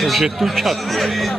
To, że tu ciapnie.